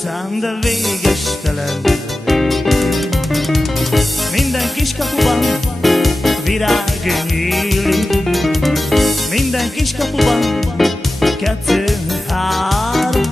utcán, de végestelen. Minden kiskapuban virág nyílik, minden kiskapuban kettő, három,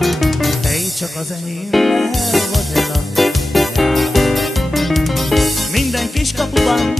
Hely csak az enyém lehet, vagy el a Minden kiskapuban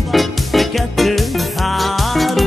kettő, három,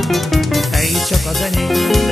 Hely csak az enyém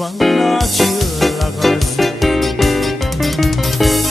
van a csillag az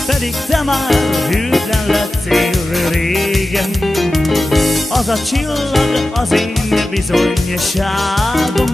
pedig te már hűtlen lettél régen. Az a csillag az én bizonyságom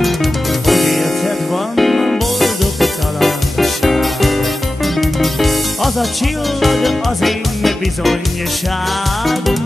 Hogy érted van boldog találság Az a csillag az én bizonyságom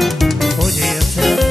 Hogy érted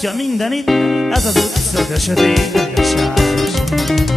kutya mindenit, ez az utca, de sötét, de sáros.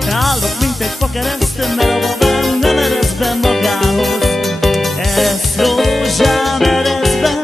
Állok, mint egy fakereszt, mert a babám nem eresz be magához. Eresz rózsám, eresz be,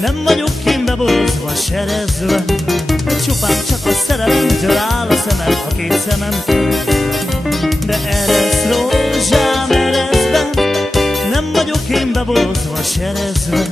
nem vagyok én beborozva, serezve. Csupán csak a szerelemtől áll a szemem, a két szemem De eresz rózsám, én beborozva, serezve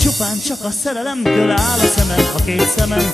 Csupán csak a szerelemtől áll a szemem, a két szemem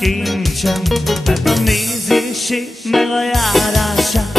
kincsem Mert a nézését meg a járását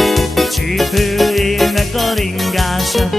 Csípőjének a ringását.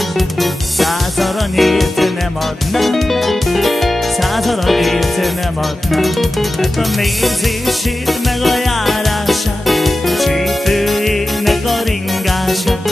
Száz aranyért nem adnám Száz aranyért nem adnám Mert a nézését meg a járását Csípőjének a ringását.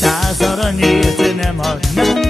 Száz aranyért nem adnám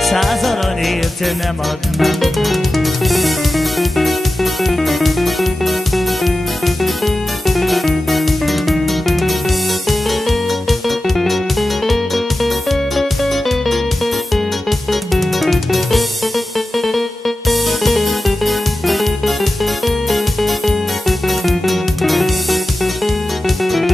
Száz aranyért nem adnám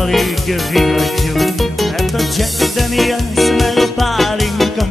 hajnalig vigadjunk Mert a Jack Daniels meg a pálinka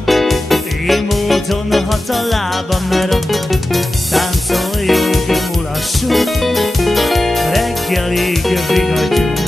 Én módon hat a lábam, mert a Táncoljunk, mulassunk. Reggelig vigadjunk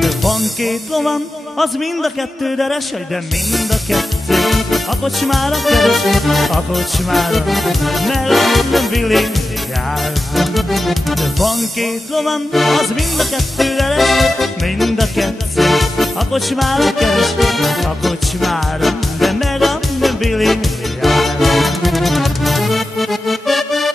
De van két lovam, az mind a kettő deres, de mind a kettő. A kocsmára keres, a kocsmára. Melon Billy jár van két lovam, az mind a kettő deres, mind a kettő A kocsmára keres, a kocsmára De Melon Billy jár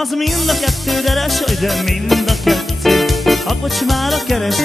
az mind a kettő deres, de mind a kettő. A kocsmára keres,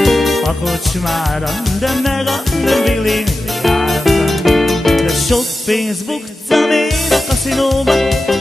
a kocsmára, de meg a jár De sok pénz buktam én a kaszinóba,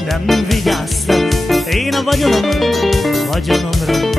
nem vigyáztam. Én a vagyonom, vagyonomra,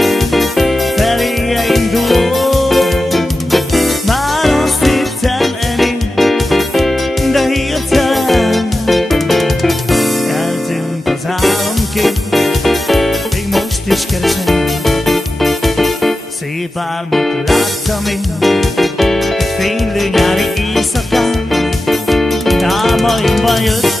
jött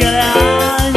leány,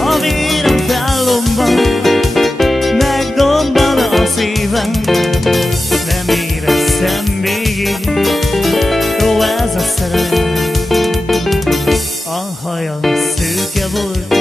a vérem fellomban, a szívem, nem éreztem még így, jó ez a szerelem. A haja szőke volt,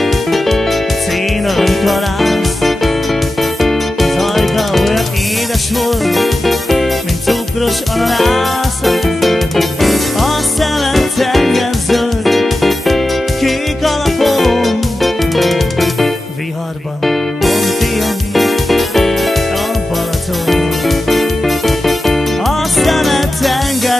színarany kalász, az ajka olyan édes volt, mint cukros ananász.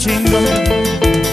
Kacsingom.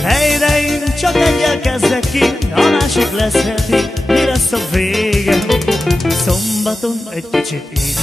Helyre én csak egyel kezdek ki, a másik lesz heti, mi lesz a vége. Szombaton egy kicsit így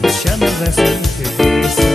azt sem veszünk észre.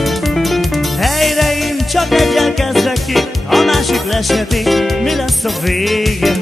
Helyre én csak egyel kezdek ki, a másik leseti, mi lesz a vége.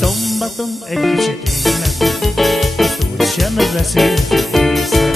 Szombaton egy kicsit így sem veszünk észre.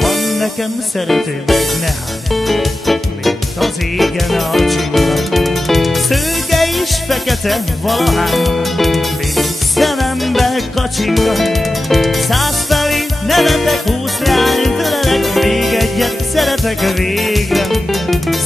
Van nekem szerető, meg nehány, mint az égen a csillag. Szőke is fekete valahány, mint szemembe kacsinga. Száz felé nevetek, húsz leány, tölelek, még egyet szeretek végre.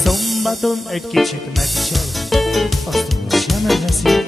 Szombaton egy kicsit megcsal, azt úgy sem veszi.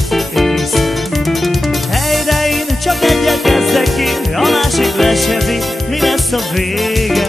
Helyre én csak egyet kezdek ki, a másik leseti, mi lesz a vége.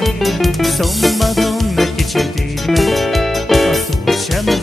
Szombaton egy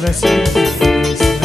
veszünk észre.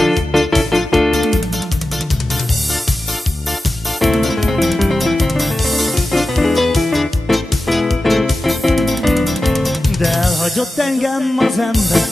De elhagyott engem az ember,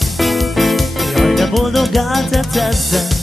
jaj, de boldogá tetszett,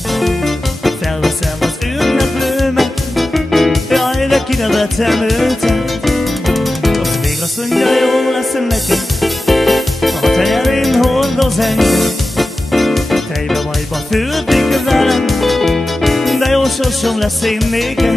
lesz én nékem.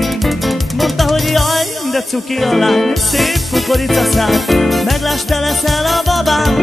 Mondta, hogy jaj, de cuki a lány Szép kukorica szám. Meglás te leszel a babám.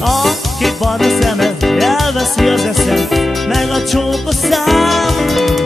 A két barna szemed Elveszi az eszem. Meg a csókos szám.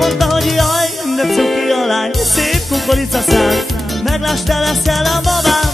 Mondta, hogy jaj, de cuki a lány Szép kukorica szám. Meglás te leszel a babám.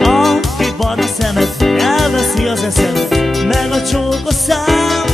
A két barna szemed Elveszi az eszem. Meg a csókos szám.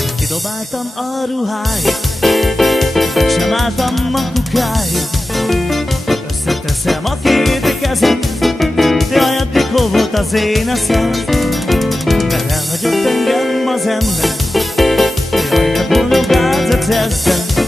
Én kidobáltam a ruháit Meg sem álltam a kukáit Összeteszem a két kezem Jaj, addig hol volt az én eszem? Mert elhagyott engem az ember Jaj, de boldog átzeteztem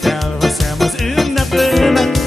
Felveszem az ünneplőmet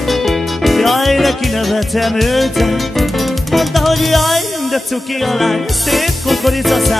Jaj, de kinevetem őt. Mondta, hogy jaj, de cuki a lány Szép kukorica szám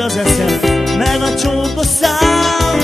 az eszem Meg a csókos szám.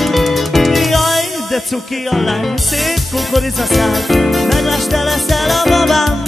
Jaj, de cuki a lány Szép kukorica szám. Meglás te leszel a babám.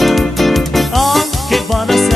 A két van a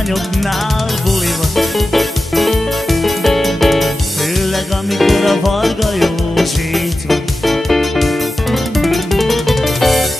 cigányoknál buli van. Főleg amikor a Varga Józsét van.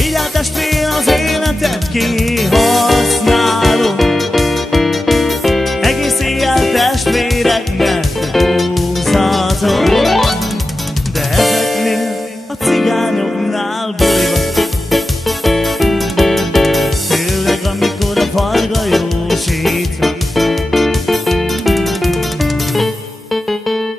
Így át testvér az életet kihasználom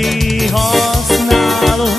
kihasználom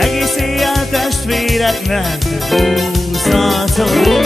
Egész éjjel testvéreknek húzhatom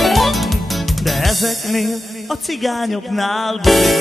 De ezeknél a cigányoknál baj.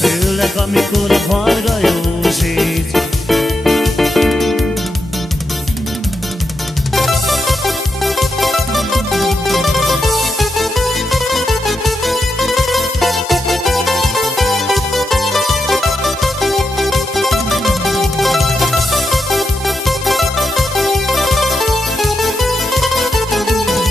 Főleg amikor a Varga Józsét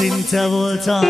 őszinte voltam,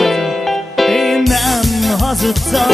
én nem hazudtam.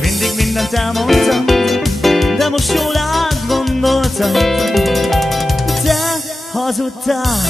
Mindig mindent elmondtam, de most jól átgondoltam. Te hazudtál,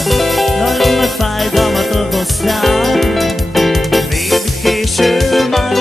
nagyon nagy fájdalmat okoztál. Baby, késő már,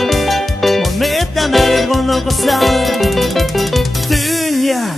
mondd miért nem elég gondolkoztál? Tűnj el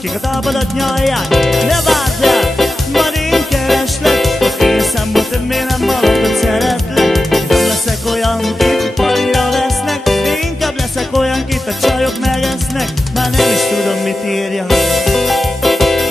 akik a tábadat nyalják Ne várjál, már én kereslek. Az én számba többé nem maradok, szeretlek. Nem leszek olyan, kit parira vesznek. Inkább leszek olyan, kit a csajok megesznek. Már nem is tudom, mit írja.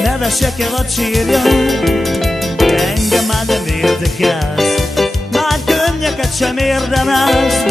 Nevesek-e vagy sírja? Engem már nem érdekelsz. Már könnyeket sem érdemelsz.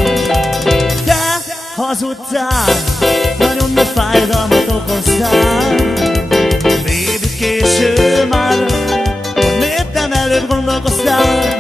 Te hazudtál Nagyon fájdalmat okoztál Baby késő már, ha miért nem előbb gondolkoztál.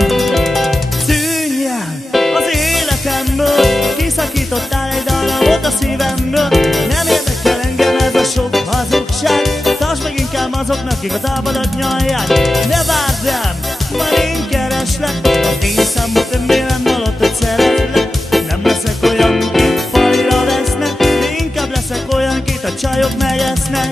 Tűnj el az életemből, kiszakítottál egy darabot a szívemből. Nem érdekel engem ez a sok hazugság, tartsd meg inkább azoknak, akik a támadat nyalják. Ne várd rám, már én kereslek, az én számot nem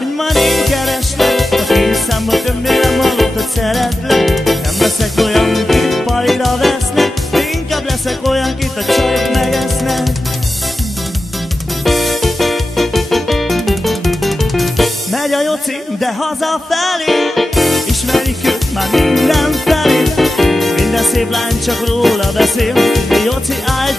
Hogy már én kereslek, a én számba többé nem hallottad, szeretlek.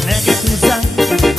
Jamaica to the.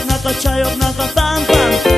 csajoknak, a csajoknak a pám,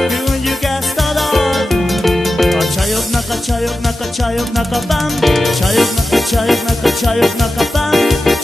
mi Küldjük ezt a dalt. A csajoknak, a csajoknak, a csajoknak a pám. Csajoknak, a csajoknak, a csajoknak a pám.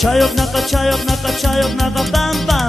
Csajoknak, a csajoknak, a csajoknak a pám, pám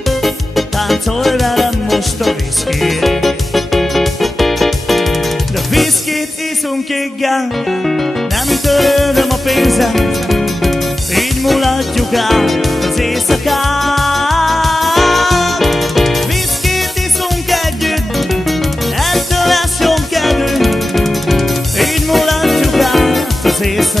It's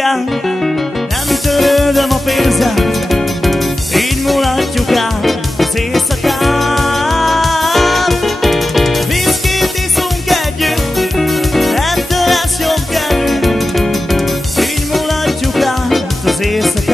igen, nem törődöm a pénzem, így mulatjuk át az éjszakát. Viszkit iszunk együtt, ettől lesz jobb kerül, így mulatjuk át az éjszakát.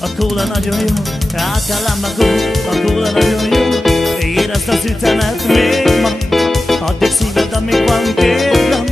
a kóla nagyon jó, általán a kóla ütemet még ma. Addig szíved, amíg van két nap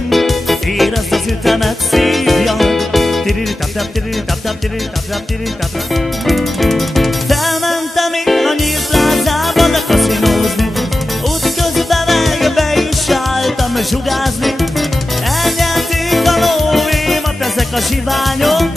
Érezd az ütemet, szívjad Tiriritap-tap, tiriritap-tap, tiriritap-tap, tiriritap Felmentem én a nyílt plázában a kaszinózni. Útközben meg be is álltam zsugázni. Elnyelték a lóvémat ezek a zsiványok.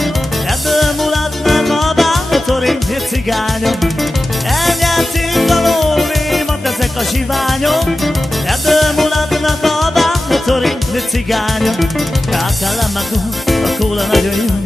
Ebből mulatnak a bátorim cigányok. Elnyelték zsiványok Ebből mulatnak a bátori cigányok Akalamagu, a kóla nagyon jó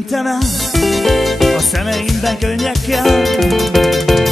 türelemtelen A szemeimben könnyekkel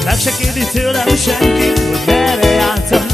Meg se kérdi tőlem senki, hogy merre jártam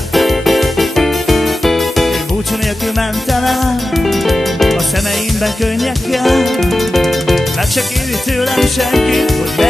Én búcsú nélkül mentem el A szemeimben könnyekkel Meg se kérdi tőlem senki, hogy merre